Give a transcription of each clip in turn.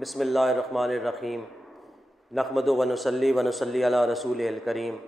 बसमीम नहमद वनसली वनसली रसूल करीम।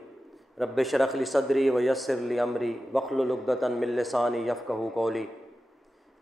रब शरखली सदरी व यसरली अमरी। वखलुलगदतन मिलसानी यफ़क़ू कौली।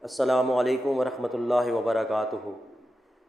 असलकम वरहमल वबरक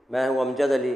मैं हूँ अमजद अली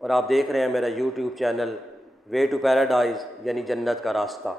और आप देख रहे हैं मेरा YouTube channel way to paradise यानी जन्नत का रास्ता।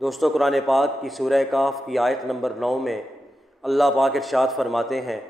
दोस्तों, कुरान पाक की सूरह काफ की आयत नंबर नौ में अल्लाह पाक इरशाद फरमाते हैं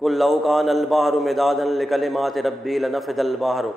कुल्लौकान अलबाहर मदादन कलमात रब्बी लनफ़दलबाहर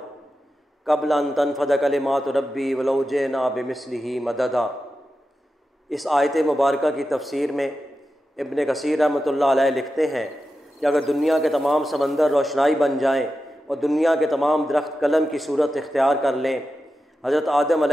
कबल तनफ़द कलमात रब्बी वलोजना बेमिसली मददा। इस आयत मुबारक की तफसीर में इबन कसीर रहमत लिखते हैं कि अगर दुनिया के तमाम समंदर रोशनाई बन जाएँ और दुनिया के तमाम दरख्त कलम की सूरत इख्तियार कर लें, हज़रत आदम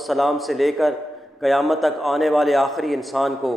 सलाम से लेकर क़यामत तक आने वाले आखिरी इंसान को,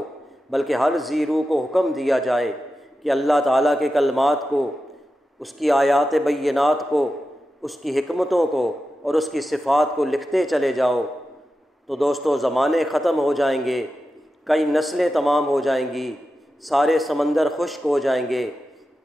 बल्कि हर ज़ीरू को हुक्म दिया जाए कि अल्लाह ताला के कलमात को, उसकी आयात बैनात को, उसकी हमतों को और उसकी सिफ़ात को लिखते चले जाओ तो दोस्तों ज़माने ख़त्म हो जाएँगे, कई नस्लें तमाम हो जाएँगी, सारे समंदर खुश्क हो जाएँगे,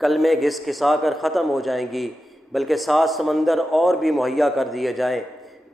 कलमे घिस खिसा कर ख़त्म हो जाएँगी, बल्कि सात समंदर और भी मुहैया कर दिए जाएँ,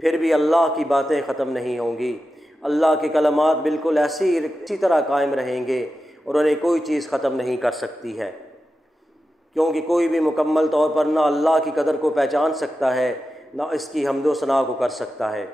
फिर भी अल्लाह की बातें ख़त्म नहीं होंगी। अल्लाह के कलमात बिल्कुल ऐसी, इसी तरह कायम रहेंगे और उन्हें कोई चीज़ ख़त्म नहीं कर सकती है। क्योंकि कोई भी मुकम्मल तौर पर ना अल्लाह की कदर को पहचान सकता है, ना इसकी हमदो सना को कर सकता है।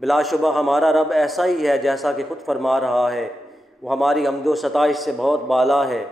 बिलाशुबा हमारा रब ऐसा ही है जैसा कि ख़ुद फरमा रहा है, वो हमारी हमदो सताइश से बहुत बाला है।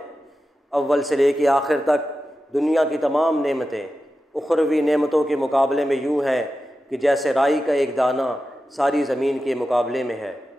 अव्वल से लेके आखिर तक दुनिया की तमाम नेमतें, उखरवी नेमतों के मुकाबले में यूँ हैं कि जैसे राई का एक दाना सारी ज़मीन के मुकाबले में है।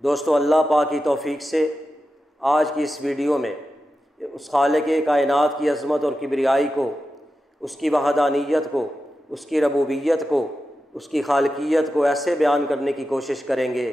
दोस्तों, अल्लाह पा की तौफीक से आज की इस वीडियो में उस खाल के कायनात की अज़मत और किबरियाई को, उसकी वहदानियत को, उसकी रबूबियत को, उसकी खालकियत को ऐसे बयान करने की कोशिश करेंगे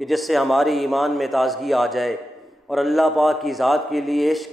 कि जिससे हमारी ईमान में ताजगी आ जाए और अल्लाह पाक की ज़ात के लिए इश्क,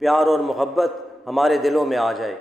प्यार और मोहब्बत हमारे दिलों में आ जाए।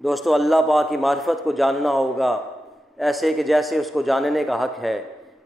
दोस्तों, अल्लाह पाक की मार्फत को जानना होगा। ऐसे कि जैसे उसको जानने का हक़ है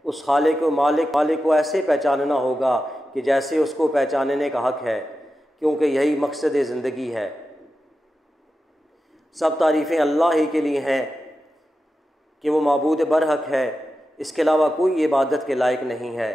उस खाले को मालिक मालिक को ऐसे पहचानना होगा कि जैसे उसको पहचानने का हक़ है, क्योंकि यही मकसद ज़िंदगी है। सब तारीफ़ें अल्लाह ही के लिए हैं कि वो मबूद बरहक है। इसके अलावा कोई इबादत के लायक नहीं है।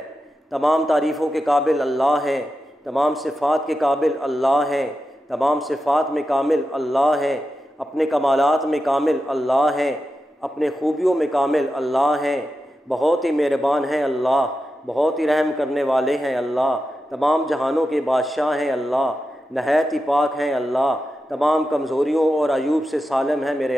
तमाम तारीफ़ों के काबिल अल्लाह हैं, तमाम सिफ़ात के काबिल अल्लाह हैं, तमाम सिफ़ात में कामिल अल्लाह हैं, अपने कमालत में कामिल अल्लाह हैं, अपने खूबियों में कामिल अल्लाह हैं। बहुत ही मेहरबान हैं अल्लाह, बहुत ही रहम करने वाले हैं अल्लाह, तमाम जहानों के बादशाह हैं अल्लाह, नहायत ही पाक हैं अल्लाह, तमाम कमज़ोरियों और अयूब से सालम हैं मेरे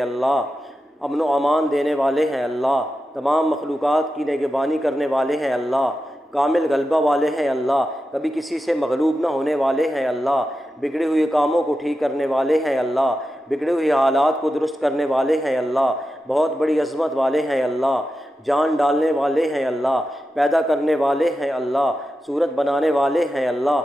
अल्लाह अमन अमान देने वाले हैं अल्लाह, तमाम मखलूक़ात की निगबानी करने वाले हैं अल्लाह कामिल गलबा वाले हैं अल्लाह कभी किसी से मगलूब ना होने वाले हैं अल्लाह बिगड़े हुए कामों को ठीक करने वाले हैं अल्लाह बिगड़े हुए हालात को दुरुस्त करने वाले हैं अल्लाह बहुत बड़ी अजमत वाले हैं अल्लाह जान डालने वाले हैं अल्लाह पैदा करने वाले हैं अल्लाह सूरत बनाने वाले हैं अल्लाह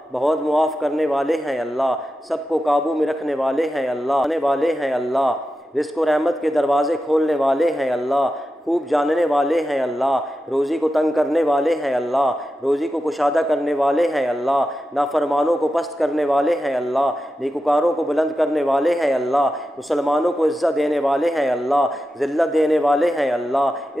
बहुत मुआफ़ करने वाले हैं अल्लाह सबको काबू में रखने वाले हैं अल्लाह आने वाले हैं अल्लाह रिस्क रहमत के दरवाज़े खोलने वाले हैं अल्लाह खूब जानने वाले हैं अल्लाह रोज़ी को तंग करने वाले हैं अल्लाह रोज़ी को कुशादा करने वाले हैं अल्लाह नाफरमानों को पस्त करने वाले हैं अल्लाह निकुकारों को बुलंद करने वाले हैं अल्लाह मुसलमानों को इज़्ज़त देने वाले हैं अल्लाह ज़िल्लत देने वाले हैं अल्लाह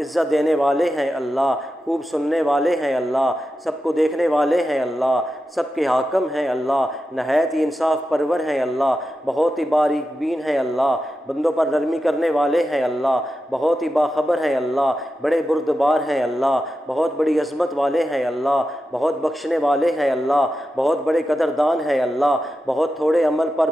इज़्ज़त देने वाले हैं अल्लाह खूब सुनने वाले हैं अल्लाह सबको देखने वाले हैं अल्लाह सबके हाकम हैं अल्लाह नहायत ही इंसाफ परवर हैं अल्लाह बहुत ही बारीक बीन है अल्लाह बंदों पर नरमी करने वाले हैं अल्लाह बहुत ही बाखबर हैं अल्लाह बड़े बुरदबार हैं अल्लाह बहुत बड़ी अजमत वाले हैं अल्लाह बहुत बख्शने वाले हैं अल्लाह बहुत बड़े कदरदान हैं अल्लाह बहुत थोड़े अमल पर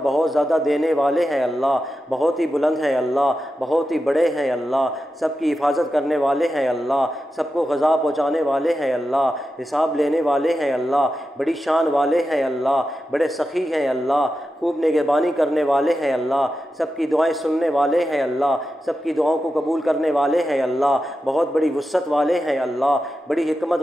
बहुत ज़्यादा देने वाले हैं अल्लाह बहुत ही बुलंद हैं अल्लाह बहुत ही बड़े हैं अल्लाह सबकी हिफाजत करने वाले हैं अल्लाह सबको गज़ा पहुँचाने वाले हैं अल्लाह हिसाब लेने वाले हैं अल्लाह बड़ी शान वाले हैं अल्लाह बड़े सखी हैं अल्लाह खूब निगहबानी करने वाले हैं अल्लाह सबकी दुआएँ सुनने वाले हैं अल्लाह सबकी दुआओं को कबूल करने वाले हैं अल्लाह। बहुत बड़ी वसत वाले हैं अल्लाह। बड़ी हमत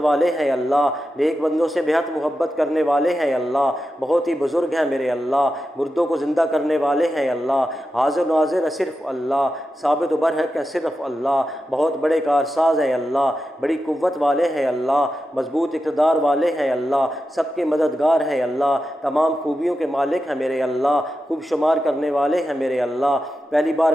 वाले हैं अल्लाह। नेक बंदों से बेहद मोहब्बत करने वाले हैं अल्लाह। बहुत ही बुज़ुर्ग हैं मेरे अल्लाह। मुर्दों को ज़िंदा करने वाले हैं अल्लाह। हाजिर नाजिर सिर्फ़ अल्लाह। साबित उबर है क्या सिर्फ़ अल्लाह? बहुत बड़े कारसाज हैं अल्लाह। बड़ी कुत वाले हैं अल्लाह। मज़बूत इकतदार वाले हैं अल्लाह। सबके मददगार हैं अल्लाह। तमाम खूबियों के मालिक हैं मेरे अल्लाह। खूब शुमार करने वाले हैं मेरे अल्लाह। पहली बार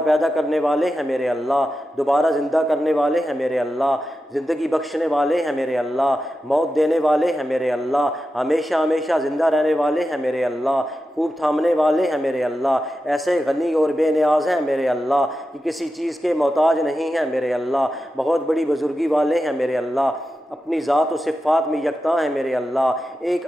पैदा करने वाले हैं मेरे अल्लाह। दोबारा ज़िंदा करने वाले हैं मेरे अल्लाह, ज़िंदगी बख्शने वाले हैं मेरे अल्लाह, मौत देने वाले हैं मेरे अल्लाह, हमेशा हमेशा ज़िंदा रहने वाले हैं मेरे अल्लाह, खूब थामने वाले हैं मेरे अल्लाह, ऐसे गनी और बेनियाज हैं मेरे अल्लाह कि किसी चीज़ के मोहताज नहीं हैं मेरे अल्लाह, बहुत बड़ी बुज़ुर्गी वाले हैं मेरे अल्लाह। अपनी ज़ात और सिफ़ात में यकता है मेरे अल्लाह एक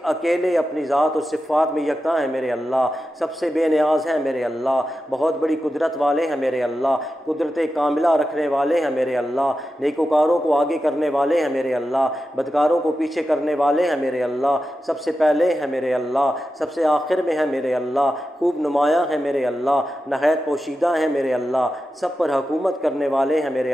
अकेले अपनी ज़ात और सिफ़ात में यकता है मेरे अल्लाह सबसे बेनियाज हैं मेरे अल्लाह बहुत बड़ी कुदरत वाले हैं मेरे अल्लाह कुदरत कामिला रखने वाले हैं मेरे अल्लाह नेकोकारों को आगे करने वाले हैं मेरे अल्लाह बदकारों को पीछे करने वाले हैं मेरे अल्लाह सबसे पहले हैं मेरे अल्लाह सबसे आखिर में है मेरे अल्लाह खूब नुमायाँ हैं मेरे अल्लाह नहायत पोशीदा हैं मेरे अल्लाह सब पर हुकूमत करने वाले हैं मेरे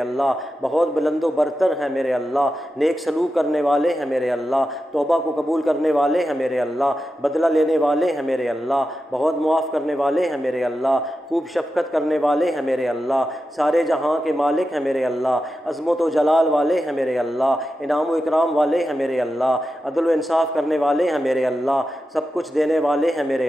अल्लाह बहुत बुलंदो बरतर हैं मेरे अल्लाह नेक सलूक सलूक करने वाले हैं मेरे अल्लाह तोबा को कबूल करने वाले हैं मेरे अल्लाह बदला लेने वाले हैं मेरे अल्लाह बहुत मुआफ़ करने वाले हैं मेरे अल्लाह खूब शफकत करने वाले हैं मेरे अल्लाह सारे जहाँ के मालिक हैं मेरे अल्लाह अजमत व जलाल वाले हैं मेरे अल्लाह इनाम इकराम वाले हैं मेरे अल्लाह अदल इंसाफ करने वाले हैं मेरे अल्लाह सब कुछ देने वाले हैं मेरे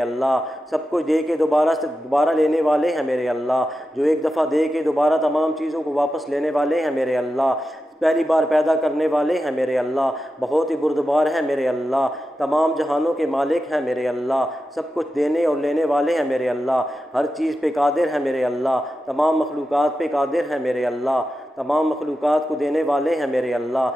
अल्लाह सब कुछ दे के दोबारा से दोबारा लेने वाले हैं मेरे अल्लाह जो एक दफ़ा दे के दोबारा तमाम चीज़ों को वापस लेने वाले हैं मेरे अल्लाह पहली बार पैदा करने वाले हैं मेरे अल्लाह। बहुत ही बुरदबार हैं मेरे अल्लाह। तमाम जहानों के मालिक हैं मेरे अल्लाह। सब कुछ देने और लेने वाले हैं मेरे अल्लाह। हर चीज़ पे कादिर है मेरे अल्लाह। तमाम मखलूक़ पे कादिर हैं मेरे अल्लाह। तमाम मखलूक़ को देने वाले हैं मेरे अल्लाह।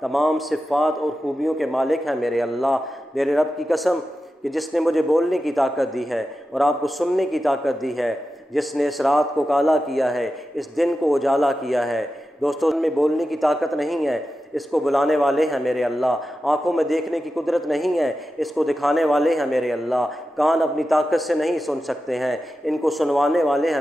तमाम सिफ़ात और ख़ूबियों के मालिक हैं मेरे अल्लाह। मेरे रब की कसम कि जिसने मुझे बोलने की ताकत दी है और आपको सुनने की ताकत दी है। जिसने इस रात को काला किया है, इस दिन को उजाला किया है। दोस्तों उनमें बोलने की ताकत नहीं है। इसको बुलाने वाले हैं मेरे अल्लाह। आँखों में देखने की कुदरत नहीं है, इसको दिखाने वाले हैं मेरे अल्लाह। कान अपनी ताकत से नहीं सुन सकते हैं, इनको सुनवाने वाले हैं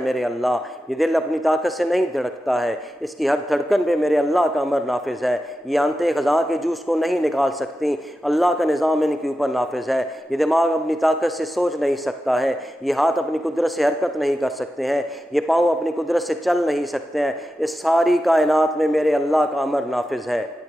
मेरे अल्लाह। ये दिल अपनी ताकत से नहीं धड़कता है, इसकी हर धड़कन पे मेरे अल्लाह का अमर नाफिज है। ये आंते ख़ज़ा के जूस को नहीं निकाल सकती, अल्लाह का निज़ाम इनके ऊपर नाफिज है। ये दिमाग अपनी ताकत से सोच नहीं सकता है, ये हाथ अपनी कुदरत से हरकत नहीं कर सकते हैं, ये पाँव अपनी कुदरत से चल नहीं सकते हैं। इस सारी कायनात में मेरे अल्लाह का अमर नाफिज है।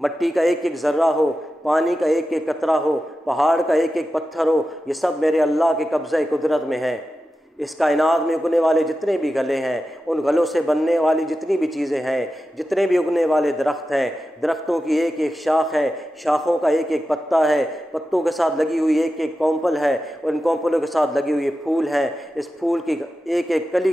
मट्टी का एक एक ज़र्रा हो, पानी का एक एक कतरा हो, पहाड़ का एक एक पत्थर हो, ये सब मेरे अल्लाह के कब्ज़े कुदरत में है। इस कायनात में उगने वाले जितने भी गले हैं, उन गलों से बनने वाली जितनी भी चीज़ें हैं, जितने भी उगने वाले दरख्त हैं, दरख्तों की एक एक शाख है, शाखों का एक एक पत्ता है, पत्तों के साथ लगी हुई एक एक कौंपल है, और इन कौंपलों के साथ लगे हुए फूल हैं, इस फूल की एक एक कली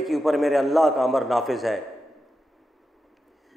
के ऊपर मेरे अल्लाह का अमर नाफिज है।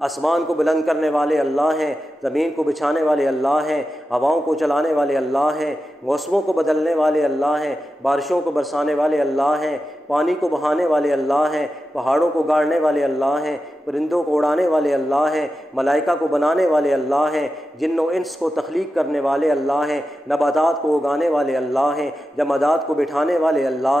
आसमान को बुलंद करने वाले अल्लाह हैं ज़मीन को बिछाने वाले अल्लाह हैं हवाओं को चलाने वाले अल्लाह हैं मौसमों को बदलने वाले अल्लाह हैं बारिशों को बरसाने वाले अल्लाह हैं पानी को बहाने वाले अल्लाह हैं पहाड़ों को गाड़ने वाले अल्लाह हैं परिंदों को उड़ाने वाले अल्लाह हैं मलाइका को बनाने वाले अल्लाह हैं जिन्नो इंस को तख्लीक करने वाले अल्लाह हैं नबातात को उगाने वाले अल्लाह हैं जमादात को बिठाने वाले अल्लाह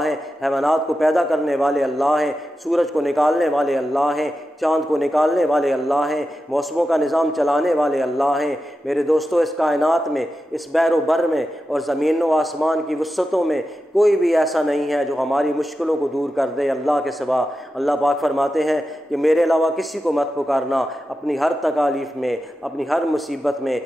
हैं हैवानात को पैदा करने वाले अल्लाह हैं सूरज को निकालने वाले अल्लाह हैं चाँद को निकालने वाले अल्लाह हैं मौसमों का निज़ाम चलाने वाले अल्लाह हैं। मेरे दोस्तों, इस कायनात में, इस बैर बर में और ज़मीन व आसमान की वसतों में कोई भी ऐसा नहीं है जो हमारी मुश्किलों को दूर कर दे अल्लाह के सिवा। अल्लाह पाक फरमाते हैं कि मेरे अलावा किसी को मत पुकारना। अपनी हर तकालीफ़ में, अपनी हर मुसीबत में,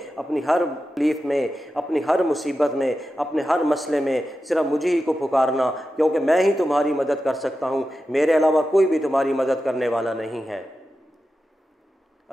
अपनी हर तकलीफ़ में, अपनी हर मुसीबत में, अपने हर मसले में सिर्फ़ मुझे ही को पुकारना, क्योंकि मैं ही तुम्हारी मदद कर सकता हूँ। मेरे अलावा कोई भी तुम्हारी मदद करने वाला नहीं है।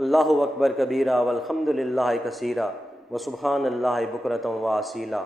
अल्लाह अकबर कबीरा वलहमदिल्ला कसीरा व सुबहान अल्लाह बकरत वासीला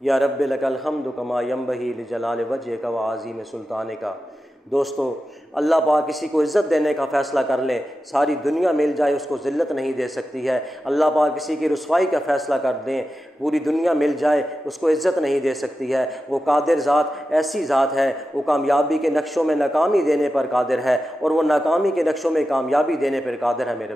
या रब लकलहमद कमा यम्बही जलाल वजह का व आज़ीम सुल्तान का दोस्तों, अल्लाह पाक किसी को इज़्ज़त देने का फ़ैसला कर ले, सारी दुनिया मिल जाए, उसको ज़िल्लत नहीं दे सकती है। अल्लाह पाक किसी की रसवाई का फ़ैसला कर दें, पूरी दुनिया मिल जाए, उसको इज़्ज़त नहीं दे सकती है। वो कादिर ज़ात, ऐसी ज़ात है, वो कामयाबी के नक्शों में नाकामी देने पर कादिर है, और वो नाकामी के नक्शों में कामयाबी देने पर कादिर है मेरे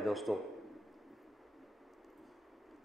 दोस्तों।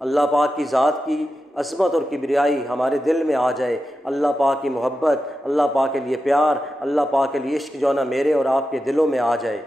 अल्लाह पाक की ज़ात की असमत और किबरियाई हमारे दिल में आ जाए। अल्लाह पा की मोहब्बत, अल्लाह पा के लिए प्यार, अल्लाह पा के लिए इश्क जो ना मेरे और आपके दिलों में आ जाए।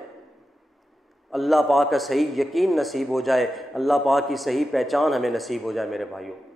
अल्लाह पा का सही यकीन नसीब हो जाए। अल्लाह पा की सही पहचान हमें नसीब हो जाए मेरे भाइयों।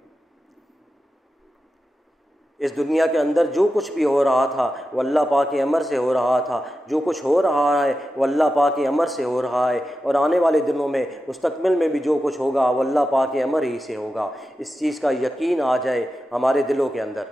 इस दुनिया के अंदर जो कुछ भी हो रहा था, वो अल्लाह पा के अमर से हो रहा था। जो कुछ हो रहा है, वो अल्लाह पा के अमर से हो रहा है। और आने वाले दिनों में, मुस्तकबिल में भी जो कुछ होगा, वो अल्लाह पा के अमर ही से होगा। इस चीज़ का यकीन आ जाए हमारे दिलों के अंदर।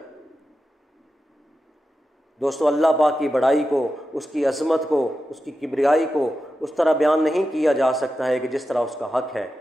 दोस्तों, अल्लाह पाक की बड़ाई को, उसकी अजमत को, उसकी किबरियाई को उस तरह बयान नहीं किया जा सकता है कि जिस तरह उसका हक है।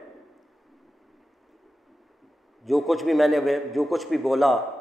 जो कुछ भी मैंने, जो कुछ भी बोला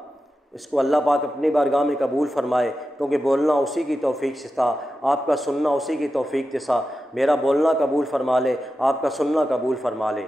इसको अल्लाह पाक अपनी बारगाह में कबूल फ़रमाए, क्योंकि बोलना उसी की तौफीक से था, आपका सुनना उसी की तौफीक से था। मेरा बोलना कबूल फ़रमा ले, आपका सुनना कबूल फ़रमा ले।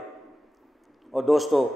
और दोस्तों,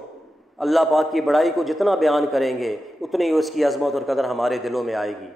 अल्लाह पाक की बड़ाई को जितना बयान करेंगे, उतनी ही उसकी अजमत और कदर हमारे दिलों में आएगी।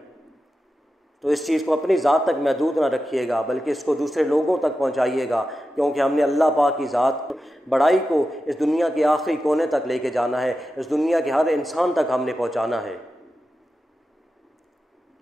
तो इस चीज़ को अपनी ज़ात तक महदूद ना रखिएगा, बल्कि इसको दूसरे लोगों तक पहुँचाइएगा, क्योंकि हमने अल्लाह पाक की ज़ात बड़ाई को इस दुनिया के आखिरी कोने तक लेके जाना है, इस दुनिया के हर इंसान तक हमने पहुँचाना है।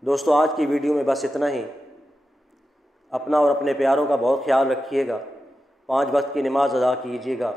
दोस्तों, आज की वीडियो में बस इतना ही। अपना और अपने प्यारों का बहुत ख्याल रखिएगा। पाँच वक्त की नमाज़ अदा कीजिएगा।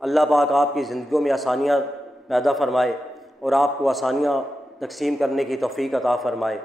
अल्लाह पाक आपकी ज़िंदगी में आसानियाँ पैदा फरमाए और आपको आसानियाँ तकसीम करने की तोफ़ी अता फ़रमाए।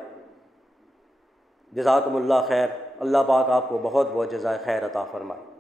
जजाकमुल्ला खैर। अल्लाह पाक आपको बहुत बहुत जजाय खैर अता फ़रमाए।